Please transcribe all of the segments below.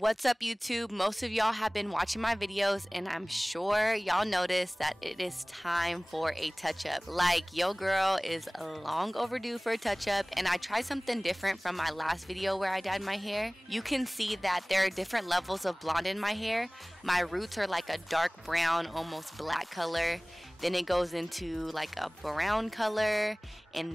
What's up YouTube? Most of y'all have been watching my videos and I'm sure y'all noticed that it is time for a touch up. Like yo girl is long overdue for a touch up and I tried something different from my last video where I dyed my hair. You can see that there are different levels of blonde in my hair. My roots are like a dark brown, almost black color. Then it goes into like a brown color and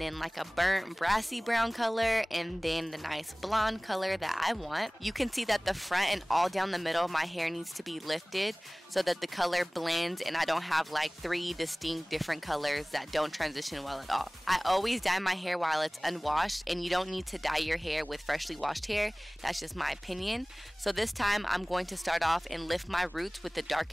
then like a burnt brassy brown color and then the nice blonde color that I want. You can see that the front and all down the middle of my hair needs to be lifted so that the color blends and I don't have like three distinct different colors that don't transition well at all. I always dye my hair while it's unwashed and you don't need to dye your hair with freshly washed hair. That's just my opinion. So this time I'm going to start off and lift my roots with the dark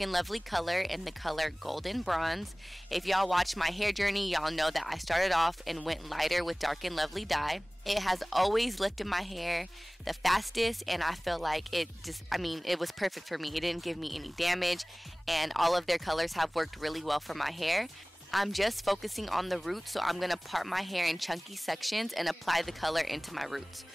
and lovely color in the color golden bronze. If y'all watch my hair journey, y'all know that I started off and went lighter with dark and lovely dye. It has always lifted my hair the fastest, and I feel like it just, I mean, it was perfect for me. It didn't give me any damage, and all of their colors have worked really well for my hair. I'm just focusing on the roots, so I'm to part my hair in chunky sections and apply the color into my roots.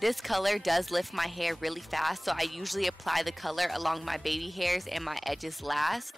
This color does lift my hair really fast, so I usually apply the color along my baby hairs and my edges last.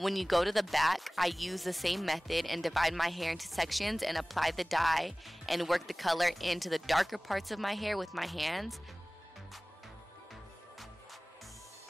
When you go to the back, I use the same method and divide my hair into sections and apply the dye and work the color into the darker parts of my hair with my hands.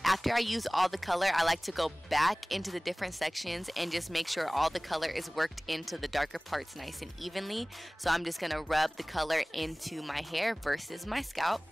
After I use all the color, I like to go back into the different sections and just make sure all the color is worked into the darker parts nice and evenly. So I'm just going to rub the color into my hair versus my scalp.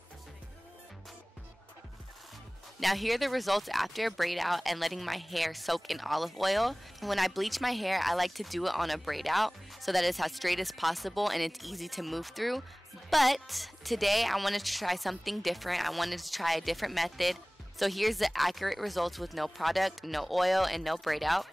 Now here are the results after a braid out and letting my hair soak in olive oil. When I bleach my hair, I like to do it on a braid out so that it's as straight as possible and it's easy to move through. But today I wanted to try something different. I wanted to try a different method. So here's the accurate results with no product, no oil, and no braid out.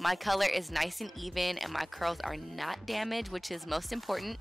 My color is nice and even and my curls are not damaged, which is most important.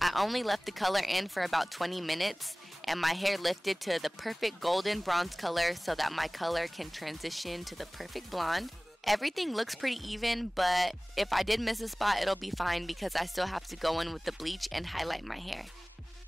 I only left the color in for about 20 minutes and my hair lifted to the perfect golden bronze color so that my color can transition to the perfect blonde. Everything looks pretty even, but if I did miss a spot, it'll be fine because I still have to go in with the bleach and highlight my hair.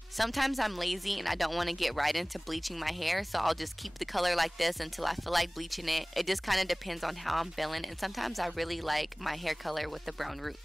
Sometimes I'm lazy and I don't want to get right into bleaching my hair, so I'll just keep the color like this until I feel like bleaching it. It just kind of depends on how I'm feeling, and sometimes I really like my hair color with the brown root.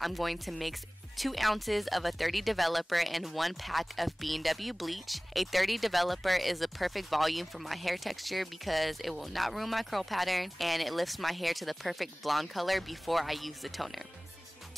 I'm going to mix 2 ounces of a 30 developer and 1 pack of B&W bleach. A 30 developer is the perfect volume for my hair texture because it will not ruin my curl pattern and it lifts my hair to the perfect blonde color before I use the toner.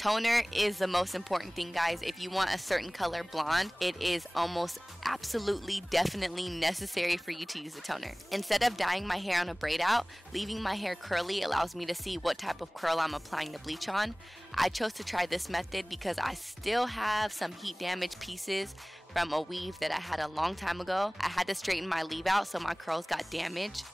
Toner is the most important thing guys. If you want a certain color blonde, it is almost absolutely definitely necessary for you to use a toner. Instead of dyeing my hair on a braid out, leaving my hair curly allows me to see what type of curl I'm applying the bleach on. I chose to try this method because I still have some heat damage pieces from a weave that I had a long time ago. I had to straighten my leave out so my curls got damaged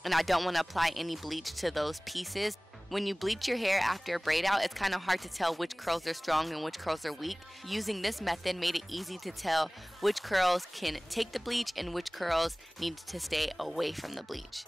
and I don't want to apply any bleach to those pieces. When you bleach your hair after a braid out, it's kind of hard to tell which curls are strong and which curls are weak. Using this method made it easy to tell which curls can take the bleach and which curls need to stay away from the bleach.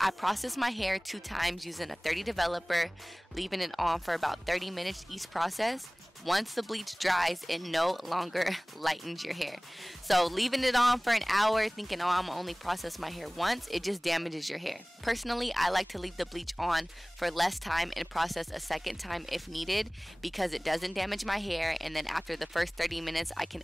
I processed my hair two times using a 30 developer, leaving it on for about 30 minutes each process. Once the bleach dries, it no longer lightens your hair. So leaving it on for an hour thinking, oh, I'm only process my hair once, it just damages your hair. Personally, I like to leave the bleach on for less time and process a second time if needed because it doesn't damage my hair. And then after the first 30 minutes, I can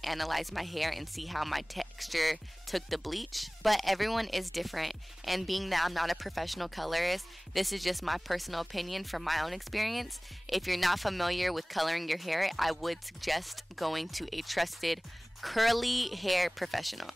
analyze my hair and see how my texture took the bleach. But everyone is different. And being that I'm not a professional colorist, this is just my personal opinion from my own experience. If you're not familiar with coloring your hair, I would suggest going to a trusted curly hair professional.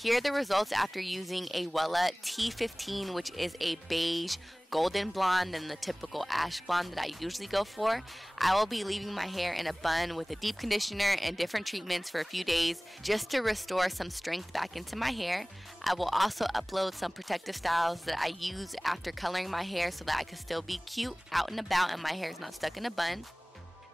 Here are the results after using a Wella T15, which is a beige golden blonde than the typical ash blonde that I usually go for. I will be leaving my hair in a bun with a deep conditioner and different treatments for a few days just to restore some strength back into my hair. I will also upload some protective styles that I use after coloring my hair so that I can still be cute out and about and my hair is not stuck in a bun.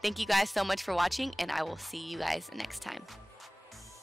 Thank you guys so much for watching and I will see you guys next time.